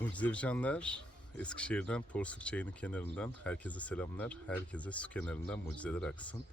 Mucizevi Canlar, Eskişehir'den Porsuk Çayı'nın kenarından herkese selamlar. Herkese su kenarından mucizeler aksın.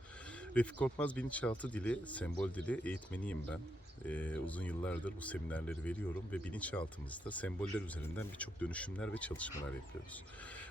Refik Korkmaz bilinçaltı dili, sembol dili eğitmeniyim ben. Ee, uzun yıllardır bu seminerleri veriyorum ve bilinçaltımızda semboller üzerinden birçok dönüşümler ve çalışmalar yapıyoruz.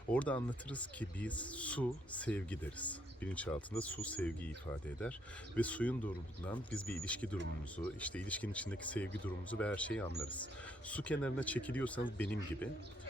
Orada anlatırız ki biz su sevgi deriz. Bilinçaltında su sevgi ifade eder ve suyun durumundan biz bir ilişki durumumuzu, işte ilişkinin içindeki sevgi durumumuzu ve her şeyi anlarız. Su kenarına çekiliyorsanız benim gibi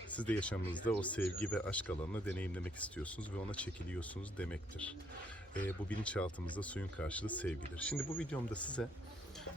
siz de yaşamınızda o sevgi ve aşk alanını deneyimlemek istiyorsunuz ve ona çekiliyorsunuz demektir. Ee, bu bilinçaltımızda suyun karşılığı sevgidir. Şimdi bu videomda size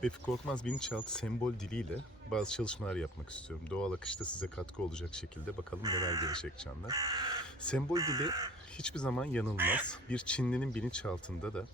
Refik Korkmaz bilinçaltı sembol diliyle bazı çalışmalar yapmak istiyorum. Doğal akışta size katkı olacak şekilde bakalım neler gelecek canlar. Sembol dili hiçbir zaman yanılmaz. Bir Çinlinin bilinçaltında da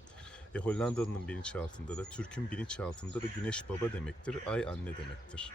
e, Hollandalı'nın bilinçaltında da, Türk'ün bilinçaltında da güneş baba demektir, ay anne demektir.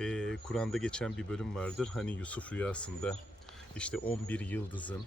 E, Kur'an'da geçen bir bölüm vardır. Hani Yusuf rüyasında işte 11 yıldızın,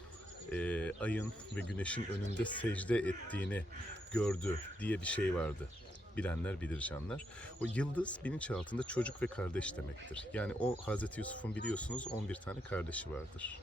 e, ayın ve güneşin önünde secde ettiğini gördü diye bir şey vardı. Bilenler bilir canlar. O yıldız bilinçaltında çocuk ve kardeş demektir. Yani o Hazreti Yusuf'un biliyorsunuz 11 tane kardeşi vardır.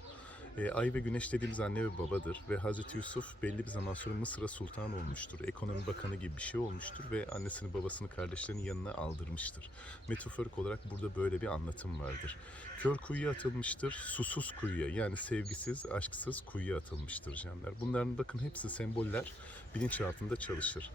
E, ay ve güneş dediğimiz anne ve babadır ve Hazreti Yusuf belli bir zaman sonra Mısır'a sultan olmuştur. Ekonomi bakanı gibi bir şey olmuştur ve annesini babasını kardeşlerinin yanına aldırmıştır. Metaforik olarak burada böyle bir anlatım vardır. Kör kuyuya atılmıştır, susuz kuyuya yani sevgisiz, aşksız kuyuya atılmıştır canlar. Bunların bakın hepsi semboller bilinçaltında çalışır.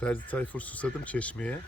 Ferdi Tayfur susadım çeşmeye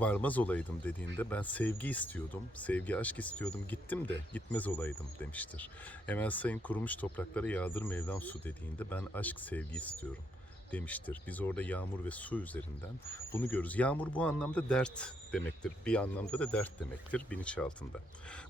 varmaz olaydım dediğinde ben sevgi istiyordum, sevgi aşk istiyordum, gittim de gitmez olaydım demiştir. Emel Sayın kurumuş topraklara yağdır Mevlam su dediğinde ben aşk sevgi istiyorum demiştir. Biz orada yağmur ve su üzerinden bunu görürüz. Yağmur bu anlamda dert demektir. Bir anlamda da dert demektir bilinçaltında.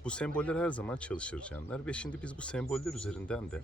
Bu semboller her zaman çalışır canlar ve şimdi biz bu semboller üzerinden de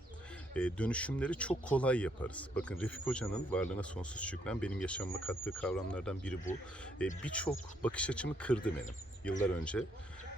e, dönüşümleri çok kolay yaparız. Bakın Refik Hoca'nın varlığına sonsuz şükran benim yaşamıma kattığı kavramlardan biri bu. E, Birçok bakış açımı kırdı benim yıllar önce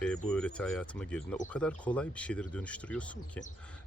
e, bu öğreti hayatıma girdiğinde o kadar kolay bir şeyleri dönüştürüyorsun ki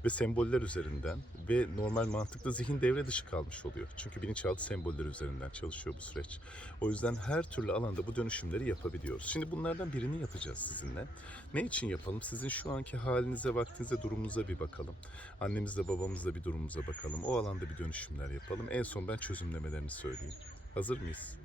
ve semboller üzerinden ve normal mantıklı zihin devre dışı kalmış oluyor. Çünkü bilinçaltı semboller üzerinden çalışıyor bu süreç. O yüzden her türlü alanda bu dönüşümleri yapabiliyoruz. Şimdi bunlardan birini yapacağız sizinle. Ne için yapalım? Sizin şu anki halinize, vaktinize, durumunuza bir bakalım. Annemizle, babamızla bir durumumuza bakalım. O alanda bir dönüşümler yapalım. En son ben çözümlemelerini söyleyeyim. Hazır mıyız?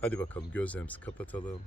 Hadi bakalım gözlerimizi kapatalım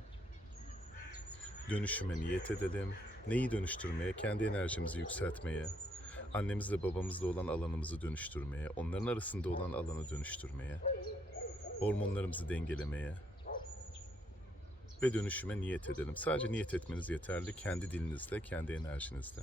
dönüşüme niyet edelim. Neyi dönüştürmeye? Kendi enerjimizi yükseltmeye, annemizle babamızla olan alanımızı dönüştürmeye, onların arasında olan alanı dönüştürmeye, hormonlarımızı dengelemeye ve dönüşüme niyet edelim. Sadece niyet etmeniz yeterli kendi dilinizle, kendi enerjinizle.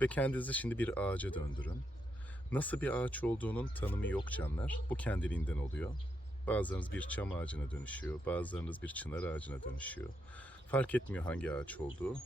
Ve kendinizi şimdi bir ağaca döndürün. Nasıl bir ağaç olduğunun tanımı yok canlar. Bu kendiliğinden oluyor. Bazılarınız bir çam ağacına dönüşüyor, bazılarınız bir çınar ağacına dönüşüyor. Fark etmiyor hangi ağaç olduğu.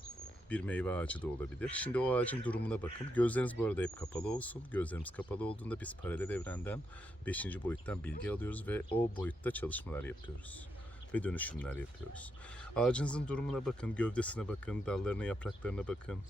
Bir meyve ağacı da olabilir. Şimdi o ağacın durumuna bakın. Gözleriniz bu arada hep kapalı olsun. Gözlerimiz kapalı olduğunda biz paralel evrenden 5. boyuttan bilgi alıyoruz ve o boyutta çalışmalar yapıyoruz ve dönüşümler yapıyoruz. Ağacınızın durumuna bakın, gövdesine bakın, dallarına, yapraklarına bakın,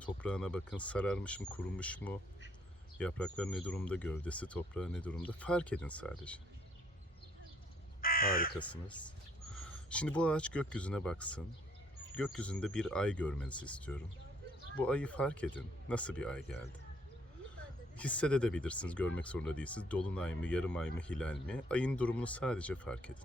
toprağına bakın, sararmış mı, kurumuş mu, yaprakları ne durumda, gövdesi, toprağı ne durumda fark edin sadece. Harikasınız. Şimdi bu ağaç gökyüzüne baksın. Gökyüzünde bir ay görmenizi istiyorum. Bu ayı fark edin. Nasıl bir ay geldi? Hissedebilirsiniz, görmek zorunda değilsiniz. Dolunay mı, yarım ay mı, hilal mi? Ayın durumunu sadece fark edin.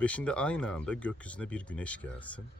Ve şimdi aynı anda gökyüzüne bir güneş gelsin.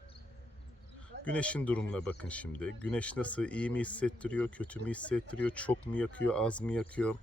Güneşin durumuna bakın şimdi. Güneş nasıl iyi mi hissettiriyor, kötü mü hissettiriyor, çok mu yakıyor, az mı yakıyor?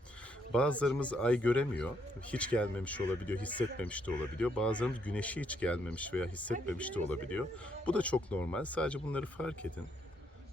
Bazılarımız ay göremiyor, hiç gelmemiş olabiliyor, hissetmemiş de olabiliyor. Bazılarımız güneşi hiç gelmemiş veya hissetmemiş de olabiliyor. Bu da çok normal. Sadece bunları fark edin,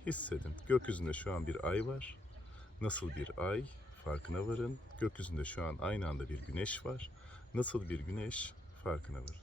hissedin. Gökyüzünde şu an bir ay var. Nasıl bir ay? Farkına varın. Gökyüzünde şu an aynı anda bir güneş var. Nasıl bir güneş? Farkına varın.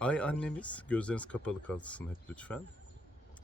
Ay annemiz, gözleriniz kapalı kalsın hep lütfen.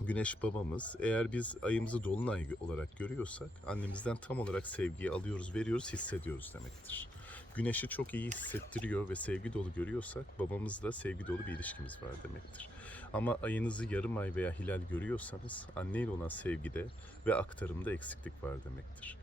Güneş babamız, eğer biz ayımızı dolunay olarak görüyorsak, annemizden tam olarak sevgiyi alıyoruz, veriyoruz, hissediyoruz demektir. Güneşi çok iyi hissettiriyor ve sevgi dolu görüyorsak, babamızla sevgi dolu bir ilişkimiz var demektir. Ama ayınızı yarım ay veya hilal görüyorsanız, anneyle olan sevgide ve aktarımda eksiklik var demektir.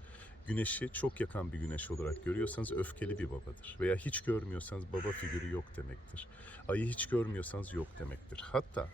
Güneşi çok yakan bir güneş olarak görüyorsanız öfkeli bir babadır. Veya hiç görmüyorsanız baba figürü yok demektir. Ayı hiç görmüyorsanız yok demektir. Hatta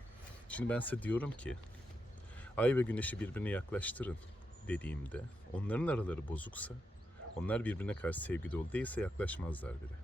şimdi ben size diyorum ki ay ve güneşi birbirine yaklaştırın dediğimde onların araları bozuksa onlar birbirine karşı sevgi dolu değilse yaklaşmazlar bile.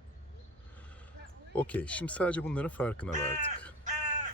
Okey şimdi sadece bunların farkına vardık.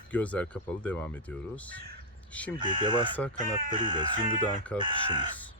Gözler kapalı devam ediyoruz. Şimdi devasa kanatlarıyla zümrüt anka kuşumuz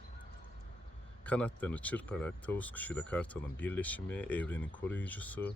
kanatlarını çırparak tavus kuşuyla kartalın birleşimi, evrenin koruyucusu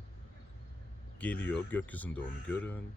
geliyor. Gökyüzünde onu görün.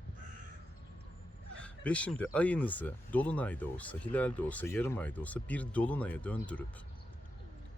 Ve şimdi ayınızı dolunayda olsa, hilalde olsa, yarım ayda olsa bir dolunaya döndürüp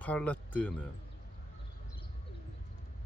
parlattığını,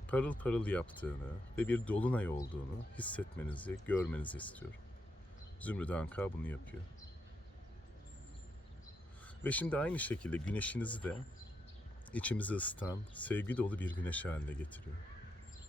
parıl parıl yaptığını ve bir dolunay olduğunu hissetmenizi, görmenizi istiyorum. Zümrüt Anka bunu yapıyor. Ve şimdi aynı şekilde güneşinizi de içimizi ısıtan, sevgi dolu bir güneş haline getiriyor.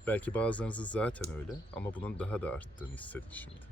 Belki bazılarınızı zaten öyle ama bunun daha da arttığını hissedin şimdi.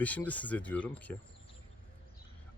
Ve şimdi size diyorum ki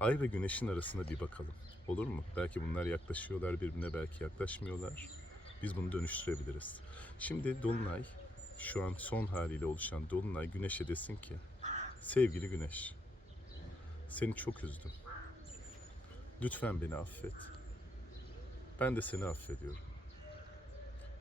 ay ve güneşin arasına bir bakalım. Olur mu? Belki bunlar yaklaşıyorlar birbirine, belki yaklaşmıyorlar. Biz bunu dönüştürebiliriz. Şimdi Dolunay, şu an son haliyle oluşan Dolunay güneşe desin ki sevgili güneş, seni çok üzdüm. Lütfen beni affet. Ben de seni affediyorum.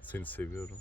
Seni seviyorum.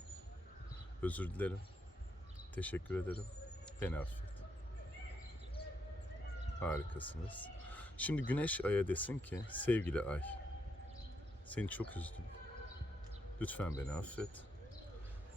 Özür dilerim. Teşekkür ederim. Beni affet. Harikasınız. Şimdi güneş aya desin ki sevgili ay. Seni çok üzdüm. Lütfen beni affet.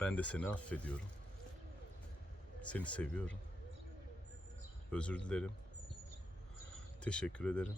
Ben de seni affediyorum. Seni seviyorum. Özür dilerim. Teşekkür ederim.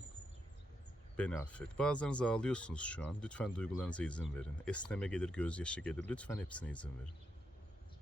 Beni affet. Bazılarınız ağlıyorsunuz şu an. Lütfen duygularınıza izin verin. Esneme gelir, gözyaşı gelir. Lütfen hepsine izin verin.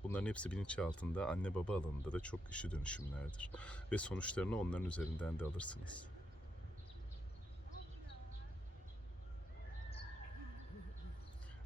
Bunların hepsi bilinçaltında, anne baba alanında da çok güçlü dönüşümlerdir. Ve sonuçlarını onların üzerinden de alırsınız.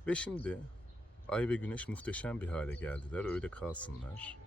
Ve şimdi ay ve güneş muhteşem bir hale geldiler. Öyle kalsınlar.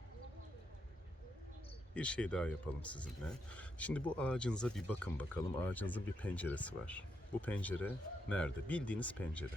Bir şey daha yapalım sizinle. Şimdi bu ağacınıza bir bakın bakalım. Ağacınızın bir penceresi var. Bu pencere nerede? Bildiğiniz pencere.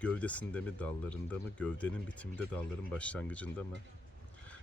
Gövdesinde mi, dallarında mı, gövdenin bitiminde, dalların başlangıcında mı?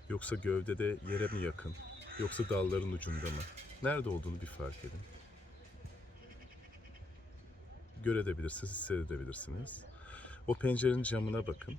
Yoksa gövdede yere mi yakın? Yoksa dalların ucunda mı? Nerede olduğunu bir fark edin. Görebilirsiniz, hissedebilirsiniz. O pencerenin camına bakın.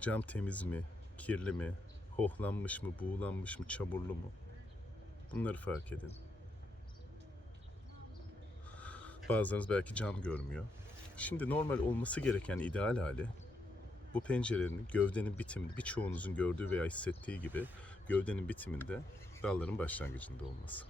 Cam temiz mi, kirli mi, hohlanmış mı, buğulanmış mı, çamurlu mu? Bunları fark edin. Bazılarınız belki cam görmüyor. Şimdi normal olması gereken ideal hali bu pencerenin gövdenin bitiminde birçoğunuzun gördüğü veya hissettiği gibi gövdenin bitiminde dalların başlangıcında olması.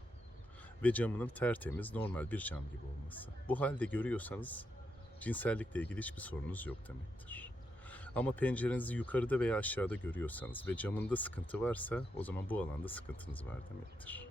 Ve camının tertemiz normal bir cam gibi olması. Bu halde görüyorsanız cinsellikle ilgili hiçbir sorunuz yok demektir. Ama pencerenizi yukarıda veya aşağıda görüyorsanız ve camında sıkıntı varsa o zaman bu alanda sıkıntınız var demektir.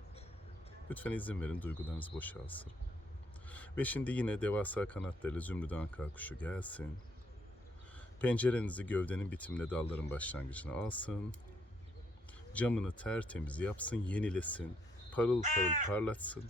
Lütfen izin verin duygularınız boşalsın. Ve şimdi yine devasa kanatlarıyla zümrüt anka kuşu gelsin. Pencerenizi gövdenin bitiminde dalların başlangıcına alsın. Camını tertemiz yapsın, yenilesin. Parıl parıl parlatsın.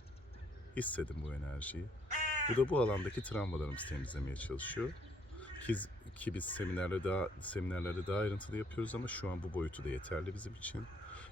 Hissedin bu enerjiyi. Bu da bu alandaki travmalarımızı temizlemeye çalışıyor. Ki, ki biz seminerlerde daha, seminerlerde daha ayrıntılı yapıyoruz ama şu an bu boyutu da yeterli bizim için.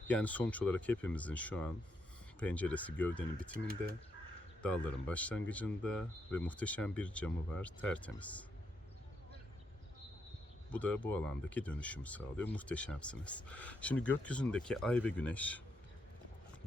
Yani sonuç olarak hepimizin şu an penceresi gövdenin bitiminde, dalların başlangıcında ve muhteşem bir camı var, tertemiz. Bu da bu alandaki dönüşümü sağlıyor. Muhteşemsiniz. Şimdi gökyüzündeki ay ve güneş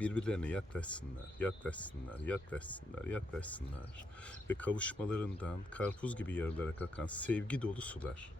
birbirlerine yaklaşsınlar, yaklaşsınlar, yaklaşsınlar, yaklaşsınlar ve kavuşmalarından karpuz gibi yarılarak akan sevgi dolu sular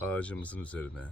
ağacımızın üzerine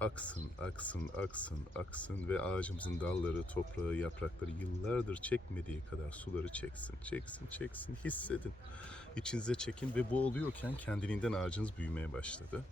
aksın, aksın, aksın, aksın ve ağacımızın dalları, toprağı, yaprakları yıllardır çekmediği kadar suları çeksin, çeksin, çeksin, hissedin. İçinize çekin ve bu oluyorken kendiliğinden ağacınız büyümeye başladı.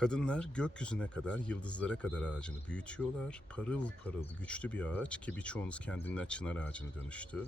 Kadınlar gökyüzüne kadar, yıldızlara kadar ağacını büyütüyorlar. Parıl parıl güçlü bir ağaç ki birçoğunuz kendinden çınar ağacına dönüştü.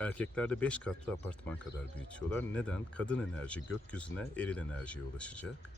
Erkekler de 5 katlı apartman kadar büyütüyorlar. Neden? Kadın enerji gökyüzüne, eril enerjiye ulaşacak.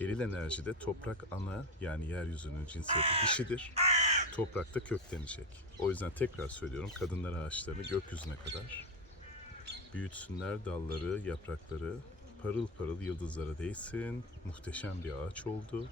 Eril enerjide toprak ana yani yeryüzünün cinsiyeti dişidir. Toprakta köklenecek. O yüzden tekrar söylüyorum kadınlar ağaçlarını gökyüzüne kadar Büyütsünler dalları, yaprakları, parıl parıl yıldızlara değsin. Muhteşem bir ağaç oldu.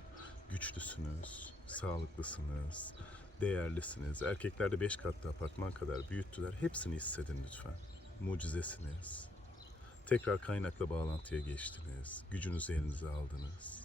Güçlüsünüz, sağlıklısınız, değerlisiniz. Erkekler de 5 katlı apartman kadar büyüttüler. Hepsini hissedin lütfen. Mucizesiniz. Tekrar kaynakla bağlantıya geçtiniz. Gücünüzü elinize aldınız.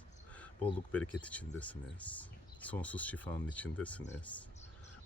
Bolluk bereket içindesiniz. Sonsuz şifanın içindesiniz.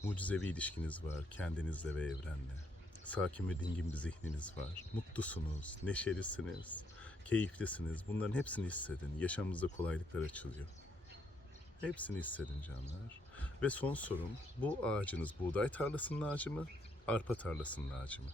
Mucizevi ilişkiniz var kendinizle ve evrenle. Sakin ve dingin bir zihniniz var. Mutlusunuz, neşelisiniz, keyiflisiniz. Bunların hepsini hissedin. Yaşamınızda kolaylıklar açılıyor. Hepsini hissedin canlar. Ve son sorum, bu ağacınız buğday tarlasının ağacı mı, arpa tarlasının ağacı mı?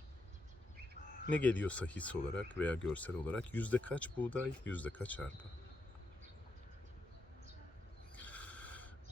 Ne geliyorsa his olarak veya görsel olarak yüzde kaç buğday, yüzde kaç arpa?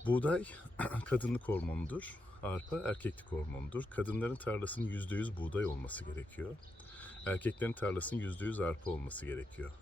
Buğday kadınlık hormonudur. Arpa erkeklik hormonudur. Kadınların tarlasının yüzde yüz buğday olması gerekiyor. Erkeklerin tarlasının yüzde yüz arpa olması gerekiyor.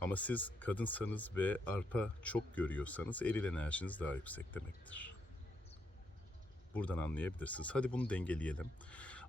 Ama siz kadınsanız ve arpa çok görüyorsanız eril enerjiniz daha yüksek demektir. Buradan anlayabilirsiniz. Hadi bunu dengeleyelim.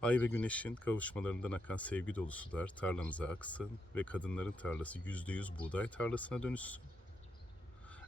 Ay ve güneşin kavuşmalarından akan sevgi dolu sular tarlanıza aksın ve kadınların tarlası yüzde yüz buğday tarlasına dönüşsün.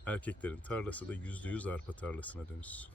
Erkeklerin tarlası da yüzde yüz arpa tarlasına dönüşsün.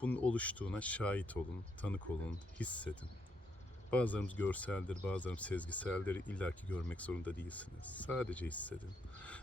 Bunun oluştuğuna şahit olun, tanık olun, hissedin. Bazılarımız görseldir, bazılarımız sezgiseldir. İlla ki görmek zorunda değilsiniz. Sadece hissedin.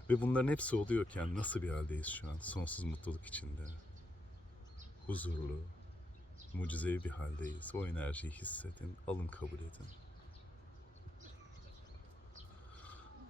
Ve bunların hepsi oluyorken nasıl bir haldeyiz şu an? Sonsuz mutluluk içinde. Huzurlu, mucizevi bir haldeyiz. O enerjiyi hissedin, alın kabul edin.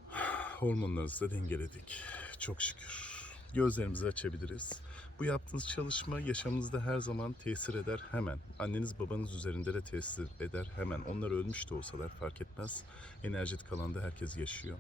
Hormonlarınızı da dengeledik. Çok şükür. Gözlerimizi açabiliriz. Bu yaptığınız çalışma yaşamınızda her zaman tesir eder hemen. Anneniz babanız üzerinde de tesir eder hemen. Onlar ölmüş de olsalar fark etmez. Enerjik alanda herkes yaşıyor.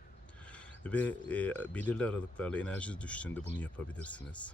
Ve e, belirli aralıklarla enerjiniz düştüğünde bunu yapabilirsiniz.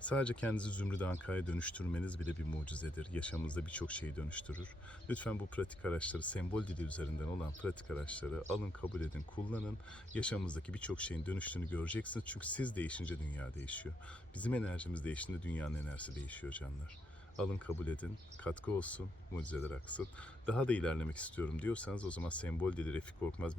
Sadece kendinizi Zümrüt Anka'ya dönüştürmeniz bile bir mucizedir. Yaşamınızda birçok şeyi dönüştürür. Lütfen bu pratik araçları, sembol dili üzerinden olan pratik araçları alın, kabul edin, kullanın. Yaşamınızdaki birçok şeyin dönüştüğünü göreceksiniz. Çünkü siz değişince dünya değişiyor. Bizim enerjimiz değiştiğinde dünyanın enerjisi değişiyor canlar. Alın kabul edin, katkı olsun, mucizeler aksın. Daha da ilerlemek istiyorum diyorsanız o zaman Sembol Dili Refik Korkmaz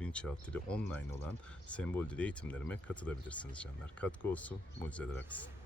Bilinçaltı Dili online olan Sembol Dili eğitimlerime katılabilirsiniz canlar. Katkı olsun, mucizeler aksın.